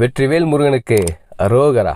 வெற்றிவேல் முருகனுக்கு அரோகரா.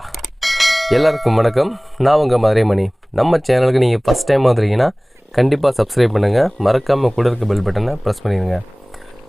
எல்லாருக்கும் வணக்கம். நான் உங்கள் மதுரைமணி. நம்ம சேனலுக்கு நீங்கள் ஃபஸ்ட் டைம் வந்துருக்கீங்கன்னா கண்டிப்பாக சப்ஸ்கிரைப் பண்ணுங்கள் மறக்காமல் கூட இருக்க பெல் பட்டனை ப்ரெஸ் பண்ணிடுங்க.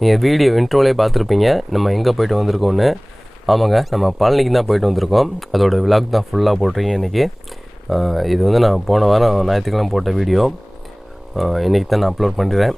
நீங்கள் வீடியோ இன்ட்ரோலே பார்த்துருப்பீங்க. நம்ம எங்கே போயிட்டு வந்திருக்கோன்னு ஆமாங்க நம்ம பழனிக்கு தான் போயிட்டு வந்திருக்கோம். அதோடய விலாக் தான் ஃபுல்லாக போட்டிருக்கேன் இன்றைக்கி இது வந்து நான் போன வாரம் ஞாயிற்றுக்கிழமை போட்ட வீடியோ இன்றைக்கி தான் நான் அப்லோட் பண்ணுறேன்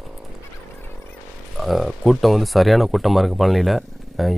கூட்டம் வந்து சரியான கூட்டமாக இருக்குது பழனியில்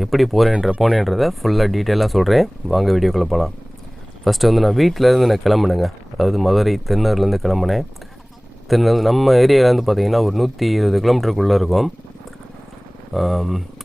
எப்படி போகிறேன்ற போனேன்றதை ஃபுல்லாக டீட்டெயிலாக சொல்கிறேன் வாங்க வீடியோக்குள்ளே போகலாம் ஃபஸ்ட்டு வந்து நான் வீட்டிலேருந்து நான் கிளம்புனேங்க. அதாவது மதுரை தென்னூர்லேருந்து கிளம்புனேன். தென்னூர் நம்ம ஏரியாவிலேருந்து பார்த்தீங்கன்னா ஒரு நூற்றி இருபது கிலோமீட்டருக்குள்ளே இருக்கும்.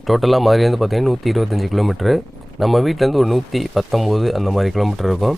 டோட்டலாக மதுரையிலேருந்து பார்த்தீங்கன்னா நூற்றி இருபத்தஞ்சி கிலோமீட்ரு நம்ம வீட்டிலேருந்து ஒரு நூற்றி பத்தொம்போது அந்த மாதிரி கிலோமீட்டர் இருக்கும்.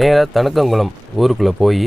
நேராக தனக்கங்குளம் ஊருக்குள்ளே போய்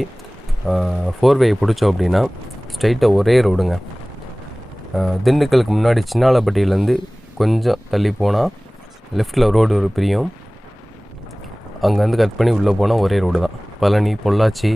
ஃபோர்வே பிடிச்சோம் அப்படின்னா ஸ்ட்ரைட்டாக ஒரே ரோடுங்க திண்டுக்கலுக்கு முன்னாடி சின்னாலப்பட்டியிலேருந்து கொஞ்சம் தள்ளி போனால் லெஃப்ட்டில் ரோடு ஒரு பிரியும். அங்கேருந்து கட் பண்ணி உள்ளே போனால் ஒரே ரோடு தான். பழனி பொள்ளாச்சி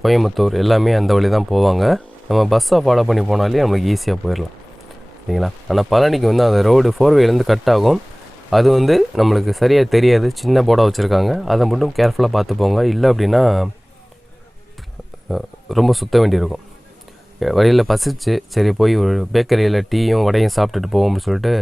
கோயம்புத்தூர் எல்லாமே அந்த வழி தான் போவாங்க. நம்ம பஸ்ஸை ஃபாலோ பண்ணி போனாலே நம்மளுக்கு ஈஸியாக போயிடலாம். சரிங்களா? ஆனால் பழனிக்கு வந்து அந்த ரோடு ஃபோர்வேலேருந்து கட் ஆகும். அது வந்து நம்மளுக்கு சரியாக தெரியாது. சின்ன போர்டாக வச்சுருக்காங்க. அதை மட்டும் கேர்ஃபுல்லாக பார்த்து போங்க இல்லை அப்படின்னா ரொம்ப சுத்த வேண்டியிருக்கும். வழியில் பசிச்சு சரி போய் ஒரு பேக்கரியில் டீயும் வடையும் சாப்பிட்டுட்டு போவோம் அப்படின்னு சொல்லிட்டு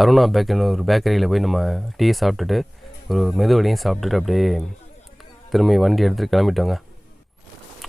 அருணா பேக்கரின்னு ஒரு பேக்கரியில் போய் நம்ம டீ சாப்பிட்டுட்டு ஒரு மெது வடையும் சாப்பிட்டுட்டு அப்படியே திரும்பி வண்டி எடுத்துகிட்டு கிளம்பிட்டோங்க.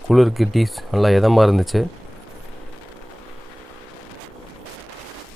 குளிருக்கு டீ நல்லா இதமாக இருந்துச்சு.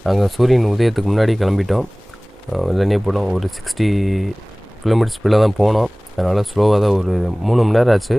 நாங்கள் சூரியன் உதயத்துக்கு முன்னாடி கிளம்பிட்டோம். வெள்ளனே போனோம் ஒரு சிக்ஸ்டி கிலோமீட்டர் ஸ்பீடில் தான் போனோம். அதனால் ஸ்லோவாக தான் ஒரு மூணு மணி நேரம் ஆச்சு.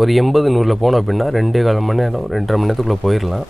ஒரு எண்பது நூறில் போனோம் அப்படின்னா ரெண்டே கால் மணி நேரம் ரெண்டரை மணி நேரத்துக்குள்ளே போயிடலாம்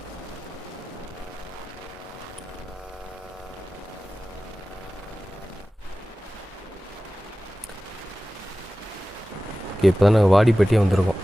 ஓகே இப்போ தான் நாங்கள் வாடிப்பட்டியே வந்திருக்கோம்.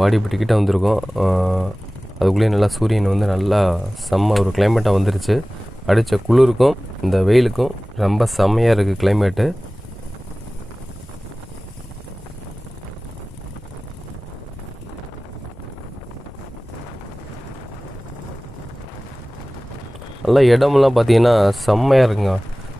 வாடிப்பட்டிக்கிட்ட வந்திருக்கோம். அதுக்குள்ளேயே நல்லா சூரியன் வந்து நல்லா செம்ம ஒரு கிளைமேட்டாக வந்துருச்சு. அடித்த குளிருக்கும் இந்த வெயிலுக்கும் ரொம்ப செம்மையாக இருக்குது கிளைமேட்டு நல்லா இடமெல்லாம் பார்த்தீங்கன்னா செம்மையாக இருக்குங்க.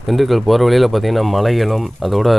திண்டுக்கல் போகிற வழியில் பார்த்தீங்கன்னா மலைகளும் அதோட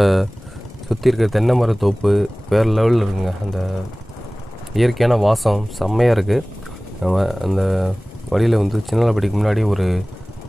சுற்றி இருக்கிற தென்னை மர தோப்பு வேறு லெவலில் இருக்குங்க. அந்த இயற்கையான வாசம் செம்மையாக இருக்குது நம்ம அந்த வழியில் வந்து சின்னலப்பட்டிக்கு முன்னாடி ஒரு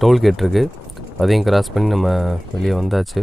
டோல்கேட் இருக்குது அதையும் கிராஸ் பண்ணி நம்ம வெளியே வந்தாச்சு.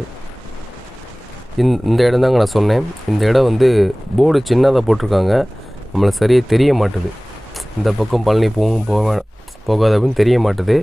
இந்த இந்த இடம் தாங்க நான் சொன்னேன். இந்த இடம் வந்து போர்டு சின்னதாக போட்டிருக்காங்க. நம்மளை சரியாக தெரிய மாட்டுது. இந்த பக்கம் பழனி போகும் போக போகாது அப்படின்னு தெரிய மாட்டுது.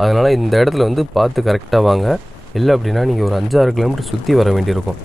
அதனால் இந்த இடத்துல வந்து பார்த்து கரெக்டாக வாங்க. இல்லை அப்படின்னா நீங்கள் ஒரு அஞ்சாறு கிலோமீட்டர் சுற்றி வர வேண்டியிருக்கும்.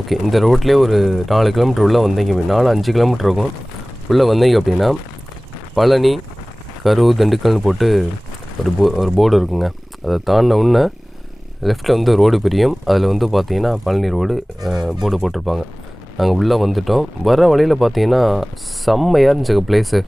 ஓகே இந்த ரோட்லேயே ஒரு நாலு கிலோமீட்டர் உள்ளே வந்தீங்க நாலு அஞ்சு கிலோமீட்டர் இருக்கும். உள்ளே வந்தீங்க அப்படின்னா பழனி கரூர் திண்டுக்கல்னு போட்டு ஒரு போ ஒரு போர்டு இருக்குங்க. அதை தாண்டின உடனே லெஃப்ட்டில் வந்து ரோடு பிரியும். அதில் வந்து பார்த்தீங்கன்னா பழனி ரோடு போர்டு போட்டிருப்பாங்க. நாங்கள் உள்ளே வந்துட்டோம். வர வழியில் பார்த்தீங்கன்னா செம்மையாக இருந்துச்சு பிளேஸு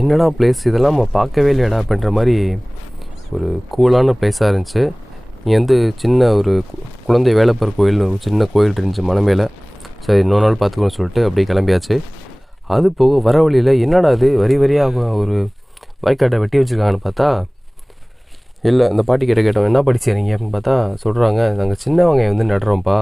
என்னடா பிளேஸ் இதெல்லாம் நம்ம பார்க்கவே இல்லையடா அப்படின்ற மாதிரி ஒரு கூலான பிளேஸாக இருந்துச்சு. இங்கே வந்து சின்ன ஒரு குழந்தை வேலைப்பர் கோயில் ஒரு சின்ன கோயில் இருந்துச்சு மனமேல சரி இன்னொரு நாள் பார்த்துக்கணும்னு சொல்லிட்டு அப்படியே கிளம்பியாச்சு. அது போக வர வழியில் என்னடா அது வரி வரியாக ஒரு வாய்க்காட்டை வெட்டி வச்சுருக்காங்கன்னு பார்த்தா இல்லை இந்த பாட்டி கிட்ட கேட்டோம் என்ன படிச்சீங்க அப்படின்னு பார்த்தா சொல்கிறாங்க நாங்கள் சின்ன வெங்காயம் வந்து நடுறோம்ப்பா.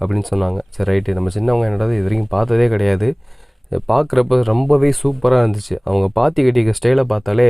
அப்படின்னு சொன்னாங்க. சரி ரைட்டு நம்ம சின்னவங்க வெங்காயம் இது? வரைக்கும் பார்த்ததே கிடையாது. பார்க்குறப்ப ரொம்பவே சூப்பராக இருந்துச்சு. அவங்க பாத்தி கட்டிக்க ஸ்டைலை பார்த்தாலே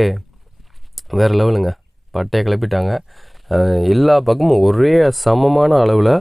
வேறு லெவலுங்க. பட்டையை கிளப்பிட்டாங்க. எல்லா பக்கமும் ஒரே சமமான அளவில்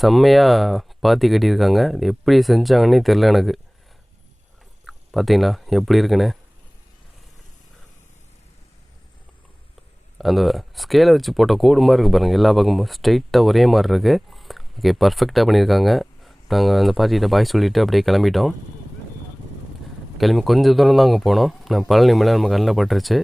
செம்மையாக பாத்தி கட்டியிருக்காங்க. எப்படி செஞ்சாங்கன்னே தெரில எனக்கு. பார்த்தீங்களா எப்படி இருக்குன்னு? அந்த ஸ்கேலை வச்சு போட்ட கோடு மாதிரி இருக்குது பாருங்கள் எல்லா பக்கமும் ஸ்ட்ரைட்டாக ஒரே மாதிரி இருக்குது ஓகே பர்ஃபெக்டாக பண்ணியிருக்காங்க. நாங்கள் அந்த பார்ட்டிகிட்ட பாய் சொல்லிவிட்டு அப்படியே கிளம்பிட்டோம். கிளம்பி கொஞ்சம் தூரம் தான் அங்கே போனோம். நான் பழனி மேலே நம்ம கண்ணில் பட்டுருச்சு.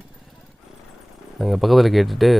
நாங்கள் பக்கத்தில் கேட்டுட்டு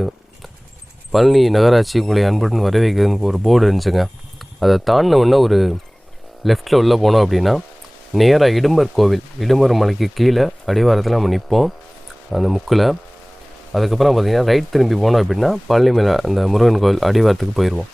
பழனி நகராட்சி உங்களை அன்புடன் வரவேற்கிறதுன்னு ஒரு போர்டு இருந்துச்சுங்க. அதை தாண்டினோடனே ஒரு லெஃப்ட்டில் உள்ளே போனோம் அப்படின்னா நேராக இடும்பர் கோவில் இடும்பர் மலைக்கு கீழே அடிவாரத்தில் நம்ம நிற்போம் அந்த முக்கில். அதுக்கப்புறம் பார்த்திங்கன்னா ரைட் திரும்பி போனோம் அப்படின்னா பழனி மேலே அந்த முருகன் கோவில் அடிவாரத்துக்கு போயிடுவோம்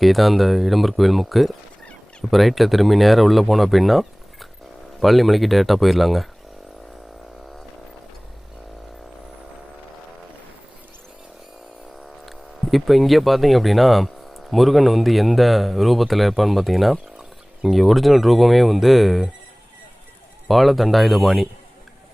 ஓகே இதான் அந்த இடம்பர் கோயில் முக்கு. இப்போ ரைட்டில் திரும்பி நேராக உள்ளே போனோம் அப்படின்னா பழனி டேரெக்டாக போயிடலாங்க இப்போ இங்கே பார்த்தீங்க அப்படின்னா முருகன் வந்து எந்த ரூபத்தில் இருப்பான்னு பார்த்தீங்கன்னா இங்கே ஒரிஜினல் ரூபமே வந்து பாலதண்டாயுதபாணி.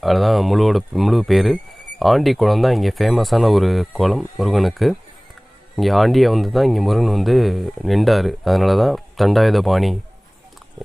அதுதான் முழுவோட முழு பேர். ஆண்டி குளம் தான் இங்கே ஃபேமஸான ஒரு குளம் முருகனுக்கு. இங்கே ஆண்டியை வந்து தான் இங்கே முருகன் வந்து நின்றார். அதனால தான் தண்டாயுதபாணி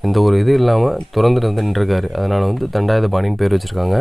எந்த ஒரு இது இல்லாமல் திறந்துட்டு வந்து நின்றுருக்காரு. அதனால் வந்து தண்டாயுதபாணின்னு பேர் வச்சுருக்காங்க.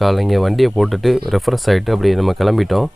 காலைல இங்கே வண்டியை போட்டுட்டு ரெஃப்ரெஷ் ஆகிட்டு அப்படியே நம்ம கிளம்பிட்டோம்.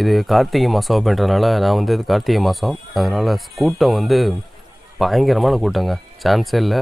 இது கார்த்திகை மாதம் அப்படின்றனால நான் வந்து இது கார்த்திகை மாதம் அதனால் கூட்டம் வந்து பயங்கரமான கூட்டங்க. சான்ஸே இல்லை.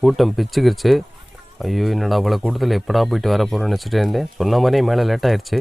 கூட்டம் பிச்சுக்கிருச்சு. ஐயோ என்னடா அவ்வளோ கூட்டத்தில் எப்படா போயிட்டு வர போகிறோம்னு நினச்சிட்டு இருந்தேன். சொன்ன மாதிரியே மேலே லேட் ஆயிடுச்சு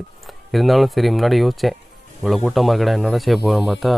இருந்தாலும் சரி முன்னாடி யோசித்தேன் இவ்வளோ கூட்டமாக இருக்கடா என்னடா செய்ய போகிறோம் பார்த்தா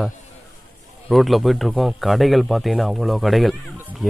ரோட்டில் போயிட்டுருக்கோம் கடைகள் பார்த்தீங்கன்னா அவ்வளோ கடைகள்.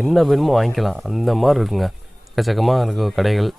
என்ன வேணுமோ வாங்கிக்கலாம். அந்த மாதிரி இருக்குங்க. எக்கச்சக்கமாக இருக்க கடைகள்.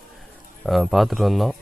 பார்த்துட்டு வந்தோம்.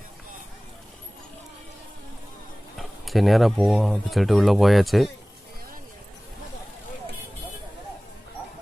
சரி நேராக போவோம் அப்படின்னு சொல்லிட்டு உள்ளே போயாச்சு.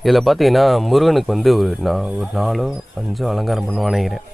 இதில் பார்த்தீங்கன்னா முருகனுக்கு வந்து ஒரு நா ஒரு நாலோ அஞ்சோ அலங்காரம் பண்ணுவான்னு நினைக்கிறேன்.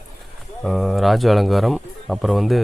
ராஜ அலங்காரம் அப்புறம் வந்து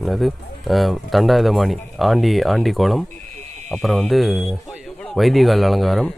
என்னது? தண்டாயுதமானி ஆண்டி ஆண்டி கோலம் அப்புறம் வந்து வைத்தியகால் அலங்காரம்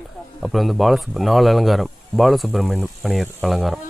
அப்புறம் வந்து பாலசுப் நாலு அலங்காரம் பாலசுப்ரமணியம் மணியர் அலங்காரம்.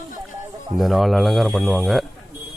இந்த நாலு அலங்காரம் பண்ணுவாங்க.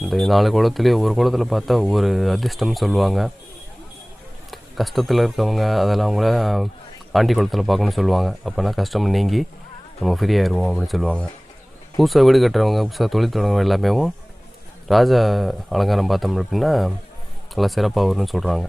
இந்த நாலு குளத்துலேயே ஒரு குளத்தில் பார்த்தா ஒரு அதிர்ஷ்டம்னு சொல்லுவாங்க. கஷ்டத்தில் இருக்கவங்க அதெல்லாம் அவங்கள ஆண்டி குளத்தில் பார்க்கணும்னு சொல்லுவாங்க. அப்போனா கஷ்டம் நீங்கி நம்ம ஃப்ரீ அப்படின்னு சொல்லுவாங்க. புதுசாக வீடு கட்டுறவங்க புதுசாக தொழில் தொடங்குறவங்க எல்லாமே ராஜா அலங்காரம் பார்த்தோம் அப்படின்னா நல்லா சிறப்பாக வரும்னு சொல்கிறாங்க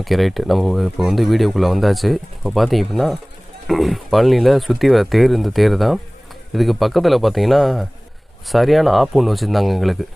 ஓகே ரைட்டு நம்ம இப்போ வந்து வீடியோக்குள்ளே வந்தாச்சு. இப்போ பார்த்தீங்க அப்படின்னா பழனியில் சுற்றி வர தேர் இந்த தேர் தான். இதுக்கு பக்கத்தில் பார்த்தீங்கன்னா சரியான ஆப் ஒன்று வச்சுருந்தாங்க எங்களுக்கு.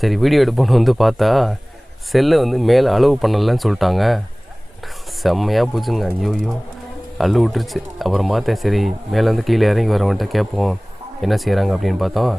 சரி வீடியோ எடுப்போன்னு வந்து பார்த்தா செல்லை வந்து மேலே அளவு பண்ணலைன்னு சொல்லிட்டாங்க. செம்மையாக போச்சுங்க. ஐயோயோ. அள்ளு விட்டுருச்சு. அப்புறம் பார்த்தேன் சரி மேலேருந்து கீழே இறங்கி வரவன்ட்ட கேட்போம் என்ன செய்கிறாங்க அப்படின்னு பார்த்தோம்.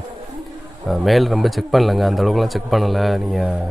மேலே ரொம்ப செக் பண்ணலங்க. அந்த அளவுக்குலாம் செக் பண்ணலை. நீங்கள்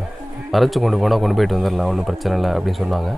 மறைச்சி கொண்டு போனால் கொண்டு போயிட்டு வந்துடலாம் ஒன்றும் பிரச்சனை இல்லை அப்படின்னு சொன்னாங்க.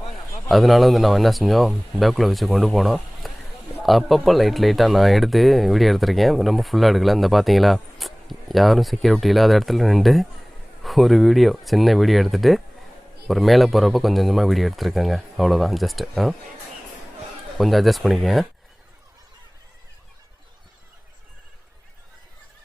அதனால வந்து நான் என்ன செஞ்சோம்? பேக்கில் வச்சு கொண்டு போனோம். அப்பப்போ லைட் லைட்டாக நான் எடுத்து வீடியோ எடுத்திருக்கேன். ரொம்ப ஃபுல்லாக எடுக்கல. இந்த பார்த்தீங்களா? யாரும் செக்யூரிட்டி அந்த இடத்துல நின்று ஒரு வீடியோ சின்ன வீடியோ எடுத்துகிட்டு ஒரு மேலே போகிறப்ப கொஞ்சம் கொஞ்சமாக வீடியோ எடுத்துருக்கேங்க. அவ்வளோதான் ஜஸ்ட்டு ஆ? கொஞ்சம் அட்ஜஸ்ட் பண்ணிக்கங்க.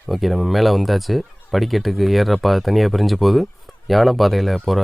ஓகே நம்ம மேலே வந்தாச்சு. படிக்கட்டுக்கு ஏறுறப்ப தனியாக பிரிஞ்சு போகுது. யானை பாதையில் போகிற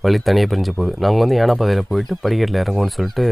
வழி தனியாக பிரிஞ்சு போகுது. நாங்கள் வந்து யானை பாதையில் போயிட்டு படிக்கட்டில் இறங்குவோம்னு சொல்லிட்டு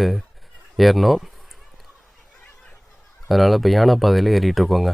ஏறினோம். அதனால் இப்போ யானை பாதையில் ஏறிகிட்ருக்கோங்க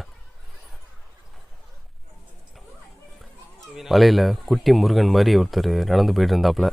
மலையில் குட்டி முருகன் மாதிரி ஒருத்தர் நடந்து போயிட்டு இருந்தாப்புல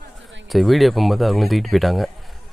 சரி வீடியோ பார்த்து அவங்களும் தூக்கிட்டு போயிட்டாங்க.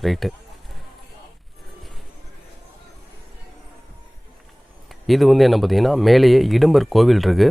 ரைட்டு. இது வந்து என்ன பார்த்தீங்கன்னா மேலேயே இடும்பர் கோவில் இருக்குது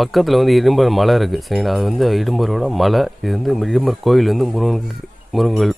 பக்கத்தில் வந்து இடும்பர் மலை இருக்குது சரிங்களா? அது வந்து இடும்பரோட மலை. இது வந்து இடும்பர் கோவில் வந்து முருகனுக்கு முருகன்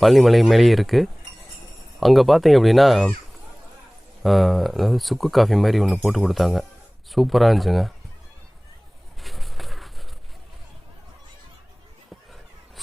பழனிமலை மேலேயே இருக்குது அங்கே பார்த்தீங்க அப்படின்னா அதாவது சுக்கு காஃபி மாதிரி ஒன்று போட்டு கொடுத்தாங்க. சூப்பராக இருந்துச்சுங்க.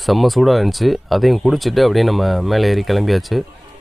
செம்ம சூடாக இருந்துச்சு. அதையும் குடிச்சிட்டு அப்படியே நம்ம மேலே ஏறி கிளம்பியாச்சு.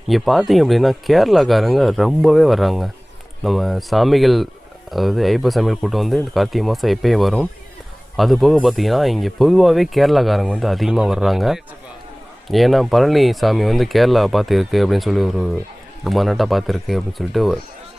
இங்கே பார்த்தீங்க அப்படின்னா கேரளாக்காரங்க ரொம்பவே வர்றாங்க. நம்ம சாமிகள் அதாவது ஐப்ப சாமிகள் கூட்டம் வந்து இந்த கார்த்திகை மாதம் எப்பயும் வரும். அது போக பார்த்தீங்கன்னா இங்கே பொதுவாகவே கேரளாக்காரங்க வந்து அதிகமாக வர்றாங்க. ஏன்னா பழனி சாமி வந்து கேரளா பார்த்துருக்கு அப்படின்னு சொல்லி ஒரு ரொம்ப நாட்டாக பார்த்துருக்கு அப்படின்னு சொல்லிட்டு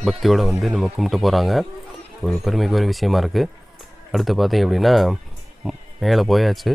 பக்தியோடு வந்து நம்ம கும்பிட்டு போகிறாங்க ஒரு பெருமைக்குரிய விஷயமா இருக்குது அடுத்து பார்த்தீங்க அப்படின்னா மேலே போயாச்சு.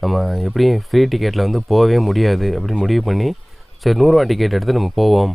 நம்ம எப்படியும் ஃப்ரீ டிக்கெட்டில் வந்து போகவே முடியாது அப்படின்னு முடிவு பண்ணி சரி நூறுரூவா டிக்கெட் எடுத்து நம்ம போவோம்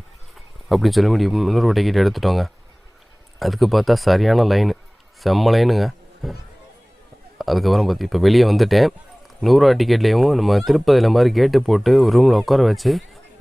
அப்படின்னு சொல்லி முடியும் நூறுரூவா டிக்கெட் எடுத்துட்டோங்க. அதுக்கு பார்த்தா சரியான லைனு செம்ம லைனுங்க அதுக்கப்புறம் பார்த்து இப்போ வெளியே வந்துட்டேன். நூறுரூவா டிக்கெட்லேயும் நம்ம திருப்பதியில் மாதிரி கேட்டு போட்டு ஒரு ரூமில் உட்கார வச்சு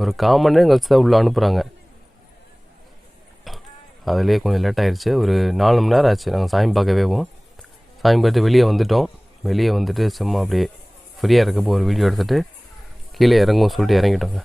ஒரு கால் நேரம் கழிச்சு தான் உள்ளே அனுப்புகிறாங்க அதுலேயே கொஞ்சம் லேட் ஆயிடுச்சு ஒரு நாலு மணி நேரம் ஆச்சு. நாங்கள் சாமி பார்க்கவேவும் சாயம் சாமி பார்த்து வெளியே வந்துட்டோம். வெளியே வந்துட்டு சும்மா அப்படியே ஃப்ரீயாக இருக்கப்போ ஒரு வீடியோ எடுத்துகிட்டு கீழே இறங்கும் சொல்லிட்டு இறங்கிட்டோங்க.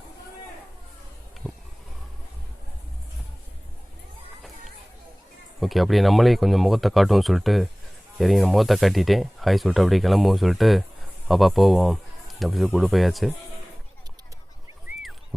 ஓகே அப்படியே நம்மளே கொஞ்சம் முகத்தை காட்டுவோம்னு சொல்லிட்டு இறங்கி முகத்தை காட்டிட்டேன். ஹாய் சொல்லிட்டு அப்படியே கிளம்புவோம் சொல்லிட்டு பாப்பா போவோம். அப்படி சொல்லி கொடு போயாச்சு.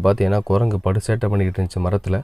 பார்த்தீங்கன்னா குரங்கு படு சேட்டை பண்ணிக்கிட்டு இருந்துச்சு மரத்தில்.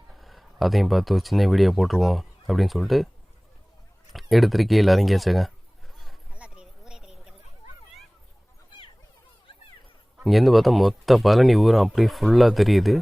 அதையும் பார்த்து சின்ன வீடியோ போட்டுருவோம் அப்படின்னு சொல்லிட்டு எடுத்துட்டு கீழே இறங்கியாச்சுங்க. இங்கேருந்து பார்த்தா மொத்த பழனி ஊரும் அப்படியே ஃபுல்லாக தெரியுது.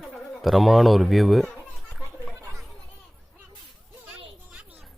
தரமான ஒரு வியூவு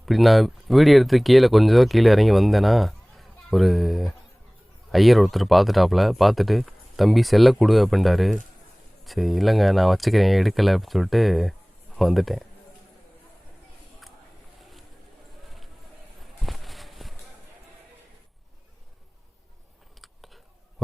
இப்படி நான் வீடியோ எடுத்து கீழே கொஞ்சம் தூரம் கீழே இறங்கி வந்தேன்னா ஒரு ஐயர் ஒருத்தர் பார்த்துட்டாப்புல. பார்த்துட்டு தம்பி செல்ல கொடு அப்படின்றாரு. சரி இல்லைங்க நான் வச்சுக்கிறேன் எடுக்கலை அப்படின்னு சொல்லிட்டு வந்துட்டேன்.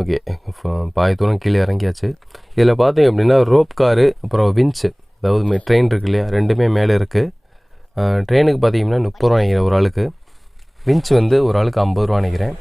ஓகே பாதி தூரம் கீழே இறங்கியாச்சு. இதில் பார்த்தீங்க அப்படின்னா ரோப் காரு அப்புறம் வின்ச்சு அதாவது மே ட்ரெயின் இருக்கு இல்லையா? ரெண்டுமே மேலே இருக்குது ட்ரெயினுக்கு பார்த்தீங்கன்னா முப்பது ரூபா நினைக்கிறேன் ஒரு ஆளுக்கு. வின்ச் வந்து ஒரு ஆளுக்கு ஐம்பது ரூபா நினைக்கிறேன்.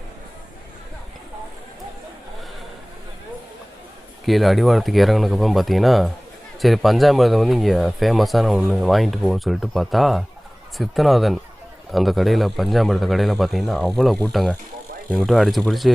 கீழே அடிவாரத்துக்கு இறங்கினதுக்கப்புறம் பார்த்தீங்கன்னா சரி பஞ்சாமிரதம் வந்து இங்கே ஃபேமஸான ஒன்று வாங்கிட்டு போவோம்னு சொல்லிட்டு பார்த்தா சித்தநாதன் அந்த கடையில் பஞ்சாமிரத கடையில் பார்த்தீங்கன்னா அவ்வளோ கூட்டங்க. எங்கிட்ட அடித்து பிடிச்சி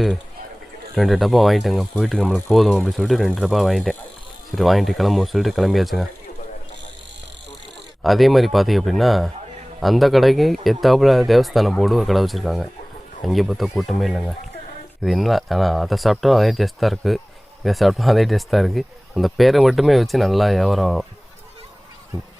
ரெண்டு டப்பா வாங்கிட்டேங்க. போயிட்டு நம்மளுக்கு போதும் அப்படின்னு சொல்லிட்டு ரெண்டு டப்பா வாங்கிட்டேன். சரி வாங்கிட்டு கிளம்புவோம் சொல்லிட்டு கிளம்பியாச்சுங்க. அதே மாதிரி பார்த்தீங்க அப்படின்னா அந்த கடைக்கு எத்தாப்புல தேவஸ்தானம் போர்டு ஒரு கடை வச்சுருக்காங்க. அங்கே பார்த்தா கூட்டமே இல்லைங்க. இது என்ன ஆனால் அதை சாப்பிட்டோம் அதே டேஸ்ட் தான் இருக்குது இதை சாப்பிட்டோம் அதே டேஸ்ட் தான் இருக்குது அந்த பேரை மட்டுமே வச்சு நல்லா வியாபாரம்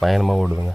பயணமாக ஓடுதுங்க.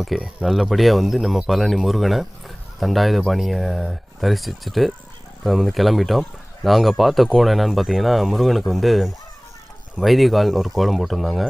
ஓகே நல்லபடியாக வந்து நம்ம பழனி முருகனை தண்டாயுத பாணியை தரிசிச்சுட்டு இப்போ வந்து கிளம்பிட்டோம். நாங்கள் பார்த்த கோலம் என்னென்னு பார்த்தீங்கன்னா முருகனுக்கு வந்து வைதிகால்னு ஒரு கோலம் போட்டிருந்தாங்க.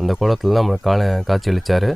அந்த கோலத்தில் தான் நம்மளுக்கு கால காட்சி அளித்தார்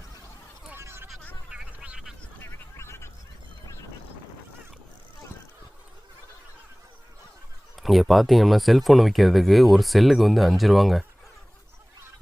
இங்கே பார்த்தீங்கன்னா செல்ஃபோன் விற்கிறதுக்கு ஒரு செல்லுக்கு வந்து அஞ்சு ரூபாங்க.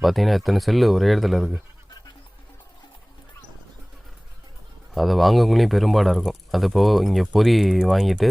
பார்த்தீங்கன்னா எத்தனை செல்லு ஒரே இடத்துல இருக்குது அதை வாங்கக்குள்ளேயும் பெரும்பாடாக இருக்கும். அது போக இங்கே பொறி வாங்கிட்டு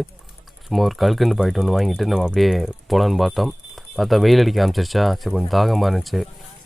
சும்மா ஒரு கல்கண்டு பாயிட்டு ஒன்று வாங்கிட்டு நம்ம அப்படியே போகலான்னு பார்த்தோம். பார்த்தா வெயில் அடிக்க ஆரம்பிச்சிருச்சா? சரி கொஞ்சம் தாகமாக இருந்துச்சு.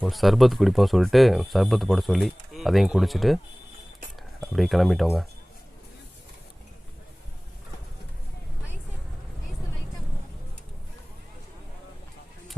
ஒரு சர்பத் குடிப்போம் சொல்லிட்டு சர்பத் போட சொல்லி அதையும் குடிச்சிட்டு அப்படியே கிளம்பிட்டோங்க.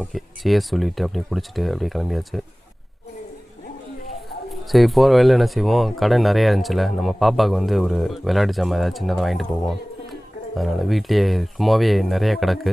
ஓகே சிஎஸ் சொல்லிவிட்டு அப்படியே குடிச்சிட்டு அப்படியே கிளம்பியாச்சு. சரி போகிற வழியில் என்ன செய்வோம்? கடை நிறையா இருந்துச்சுல நம்ம பாப்பாவுக்கு வந்து ஒரு விளையாட்டு ஜாமான் ஏதாவது சின்னதாக வாங்கிட்டு போவோம். அதனால் வீட்லேயே சும்மாவே நிறையா கிடக்கு.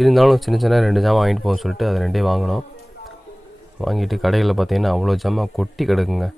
இருந்தாலும் சின்ன சின்ன ரெண்டு ஜாமான் வாங்கிட்டு போவோம் சொல்லிட்டு அதை ரெண்டே வாங்கினோம். வாங்கிட்டு கடைகளில் பார்த்தீங்கன்னா அவ்வளோ ஜாமான் கொட்டி கிடக்குங்க.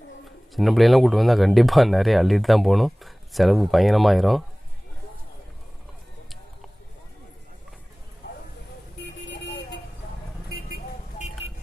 சின்ன பிள்ளையெல்லாம் கூப்பிட்டு வந்தால் கண்டிப்பாக நிறைய அள்ளிட்டு தான் போகணும். செலவு பயணமாயிரும்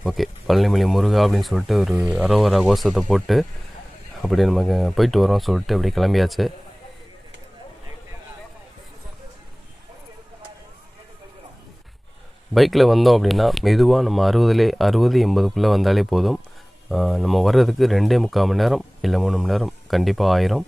ஓகே பழனிமலை முருகா அப்படின்னு சொல்லிட்டு ஒரு அரோவரா கோஷத்தை போட்டு அப்படியே நமக்கு போயிட்டு வரோம் சொல்லிட்டு அப்படியே கிளம்பியாச்சு. பைக்கில் வந்தோம் அப்படின்னா மெதுவாக நம்ம அறுபதுலே அறுபது எண்பதுக்குள்ளே வந்தாலே போதும். நம்ம வர்றதுக்கு ரெண்டே முக்கால் மணி நேரம் இல்லை மூணு மணி நேரம் கண்டிப்பாக ஆயிரும்.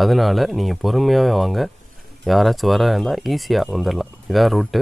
அதனால் நீங்கள் பொறுமையாகவே வாங்க. யாராச்சும் வர இருந்தால் ஈஸியாக வந்துடலாம் இதான் ரூட்டு.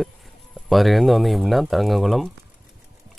மதுரையிலேருந்து வந்தீங்க அப்படின்னா தரங்கங்குளம்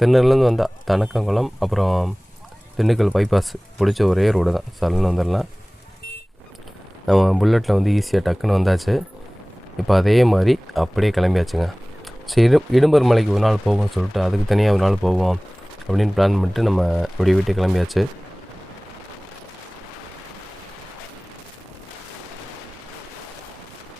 திருநெல்வேலிருந்து வந்தால் தனக்கங்குளம் அப்புறம் திண்டுக்கல் பைபாஸ் பிடிச்ச ஒரே ரோடு தான். சல்லுன்னு வந்துடலாம். நம்ம புல்லட்டில் வந்து ஈஸியாக டக்குன்னு வந்தாச்சு. இப்போ அதே மாதிரி அப்படியே கிளம்பியாச்சுங்க. சரி இடு இடும்பர் மலைக்கு ஒரு நாள் போவோம்னு சொல்லிட்டு அதுக்கு தனியாக ஒரு நாள் போவோம் அப்படின்னு பிளான் பண்ணிட்டு நம்ம இப்படி வீட்டு கிளம்பியாச்சு.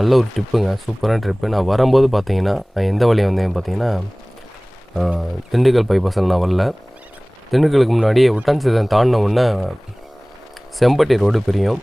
நல்ல ஒரு ட்ரிப்புங்க. சூப்பரான ட்ரிப்பு. நான் வரும்போது பார்த்தீங்கன்னா நான் எந்த வழியாக வந்தேன் பார்த்தீங்கன்னா திண்டுக்கல் பைபாஸில் நான் வரல. திண்டுக்கலுக்கு முன்னாடியே உட்டான் சீதன் தாண்டின உடனே செம்பட்டி ரோடு பிரியும்.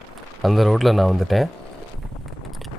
அந்த ரோட்டில் நான் வந்துட்டேன்.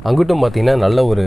அங்கிட்டும் பார்த்தீங்கன்னா நல்ல ஒரு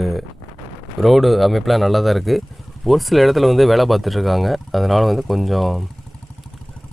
ரோடு அமைப்பெலாம் நல்லா தான் இருக்குது ஒரு சில இடத்துல வந்து வேலை பார்த்துட்ருக்காங்க அதனால் வந்து கொஞ்சம்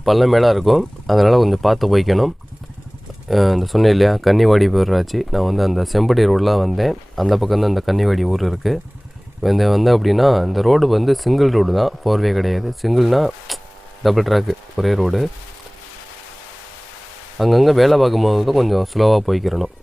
பள்ளம் மேலாக இருக்கும். அதனால் கொஞ்சம் பார்த்து போய்க்கணும். இந்த சொன்னேன் இல்லையா? கன்னிவாடி பேராச்சு நான் வந்து அந்த செம்பட்டி ரோடெலாம் வந்தேன். அந்த பக்கம் தான் அந்த கன்னிவாடி ஊர் இருக்குது வந்து வந்தேன் அப்படின்னா இந்த ரோடு வந்து சிங்கிள் ரோடு தான். ஃபோர் வே கிடையாது. சிங்கிள்னால் டபுள் ட்ராக்கு ஒரே ரோடு. அங்கங்கே வேலை பார்க்கும்போது தான் கொஞ்சம் ஸ்லோவாக போய்க்கிறணும்.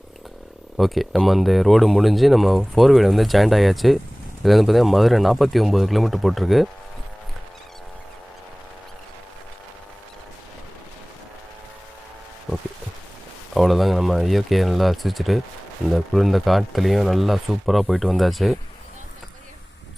ஓகே நம்ம அந்த ரோடு முடிஞ்சு நம்ம ஃபோர் வீலர் வந்து ஜாயிண்ட் ஆகியாச்சு இதில் வந்து பார்த்தீங்கன்னா மதுரை நாற்பத்தி ஒம்பது கிலோமீட்டர் போட்டிருக்கு. ஓகே அவ்வளோதாங்க நம்ம இயற்கையை நல்லா ரசிச்சுட்டு இந்த குளிர்ந்த காற்றுலையும் நல்லா சூப்பராக போயிட்டு வந்தாச்சு.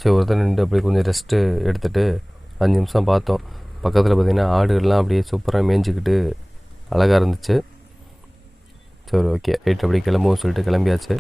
சரி ஒருத்தர் நின்று அப்படியே கொஞ்சம் ரெஸ்ட்டு எடுத்துகிட்டு அஞ்சு நிமிஷம் பார்த்தோம். பக்கத்தில் பார்த்திங்கன்னா ஆடுகள்லாம் அப்படியே சூப்பராக மேய்ஞ்சிக்கிட்டு அழகாக இருந்துச்சு. சரி ஓகே ரைட் அப்படியே கிளம்பவும் சொல்லிட்டு கிளம்பியாச்சு.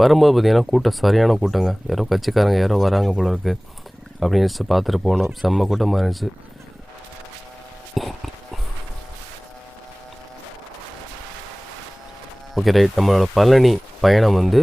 வரும்போது பார்த்திங்கன்னா கூட்டம் சரியான கூட்டங்க. யாரோ கட்சிக்காரங்க யாரோ வராங்க போல இருக்குது அப்படின்னு பார்த்துட்டு போனோம். செம்ம கூட்டமாக இருந்துச்சு. ஓகே ரைட் நம்மளோட பழனி பயணம் வந்து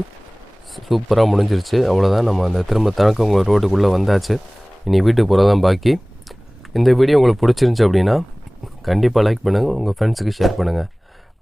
சூப்பராக முடிஞ்சிருச்சு. அவ்வளோதான் நம்ம அந்த திரும்ப தனக்கவங்க ரோட்டுக்குள்ளே வந்தாச்சு. இனி வீட்டுக்கு போகிறதான் பாக்கி. இந்த வீடியோ உங்களுக்கு பிடிச்சிருந்துச்சி அப்படின்னா கண்டிப்பாக லைக் பண்ணுங்கள் உங்கள் ஃப்ரெண்ட்ஸுக்கு ஷேர் பண்ணுங்கள்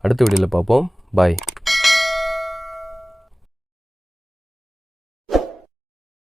அடுத்த வீடியோவில் பார்ப்போம். பாய்